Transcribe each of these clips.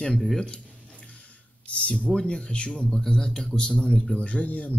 Всем привет! Сегодня хочу вам показать, как устанавливать приложение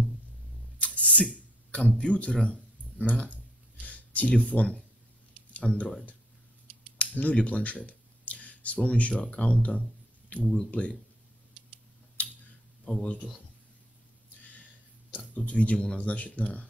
с компьютера на телефон Android, ну или планшет, с помощью аккаунта Google Play по воздуху. Так, тут видим у нас, значит, на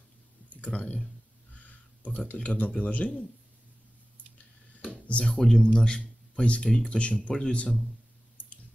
экране пока только одно приложение. Заходим в наш поисковик, кто чем пользуется,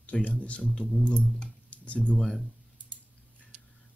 то Яндексом, то Google. Забиваем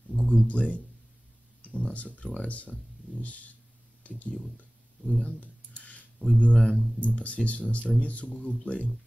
Google Play. У нас открываются здесь такие вот варианты. Выбираем непосредственно страницу Google Play.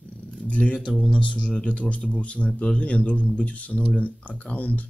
Для этого у нас уже, для того, чтобы установить приложение, должен быть установлен аккаунт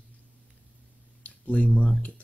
Play Market.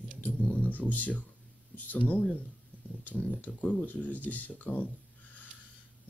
Я думаю, он уже у всех установлен. Вот у меня такой вот уже здесь аккаунт.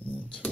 Вот.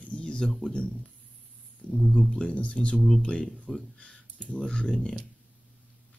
И заходим в Google Play, на страницу Google Play в приложение.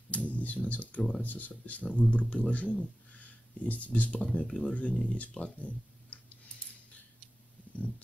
Здесь у нас открывается, соответственно, выбор приложений. Есть бесплатные приложения, есть платные.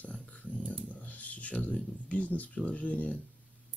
Так, я сейчас зайду в бизнес-приложение.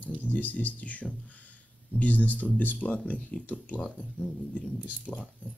Здесь есть еще бизнес топ бесплатных и топ платных. Ну, выберем бесплатные.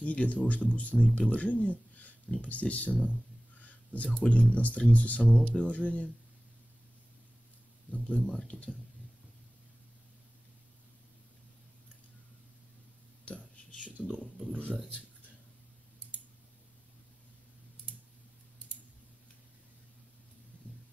И для того, чтобы установить приложение, непосредственно заходим на страницу самого приложения на Play Market. Так, сейчас что-то долго подгружается.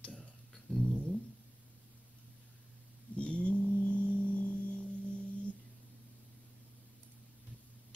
Так, ну. И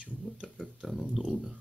чего-то как-то оно долго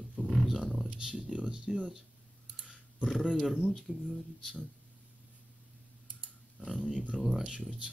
попробуем заново это все сделать, сделать. Провернуть, как говорится. Оно не проворачивается.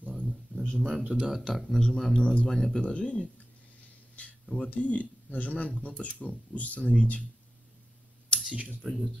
Ладно, нажимаем туда, так, нажимаем на название приложения. Вот, и нажимаем кнопочку «Установить». Сейчас пройдет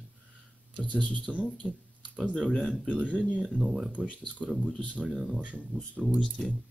процесс установки. Поздравляем, приложение «Новая почта» скоро будет установлена на вашем устройстве.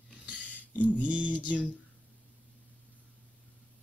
И видим,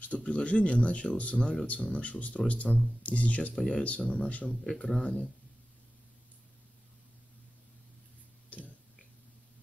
что приложение начало устанавливаться на наше устройство и сейчас появится на нашем экране. Так.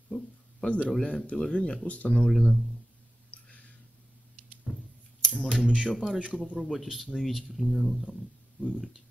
Оп. Поздравляем, приложение установлено. Можем еще парочку попробовать установить, к примеру, там, выбрать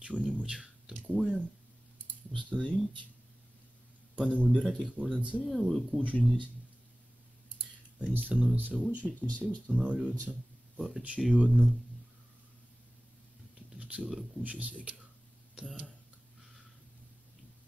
чего-нибудь такое, установить. Понавыбирать их можно целую кучу здесь. Они становятся в очередь и все устанавливаются поочередно. Тут целая куча всяких. Так.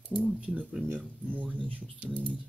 Конфи, например, можно еще установить.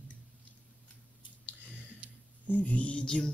И видим.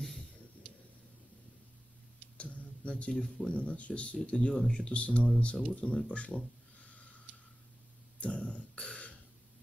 Так, на телефоне у нас сейчас все это дело начнет устанавливаться. Вот оно и пошло. Так.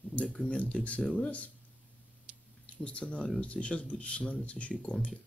Документы XLS устанавливается. И сейчас будет устанавливаться еще и конфиг.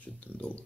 Что-то долго.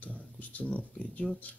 Так, установка идет.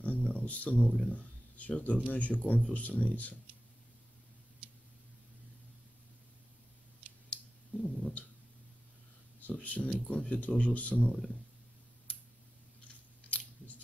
Она установлена. Сейчас должна еще конфиг установиться. Ну вот. Собственно, и конфиг тоже установлен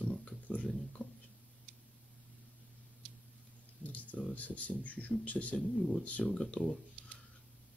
установка приложения конфи. Осталось совсем чуть-чуть, совсем, и вот все готово.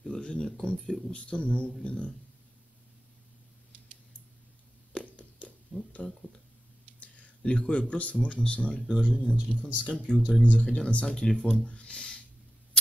Приложение конфи установлено. Вот так вот. Легко и просто можно устанавливать приложение на телефон с компьютера, не заходя на сам телефон.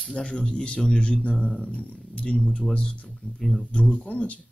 Даже если он лежит на где-нибудь у вас, например, в другой комнате,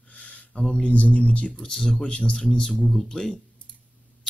а вам лень за ним идти, просто заходите на страницу Google Play,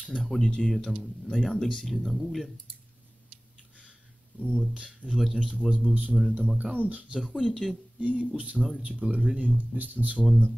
находите ее там на Яндексе или на Гугле. Вот. Желательно, чтобы у вас был установлен там аккаунт. Заходите и устанавливаете приложение дистанционно.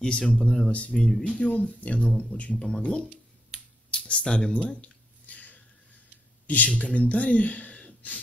Если вам понравилось видео и оно вам очень помогло, ставим лайк, пишем комментарии,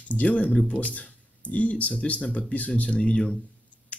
делаем репост и, соответственно, подписываемся на видео.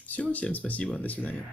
Все, всем спасибо, до свидания.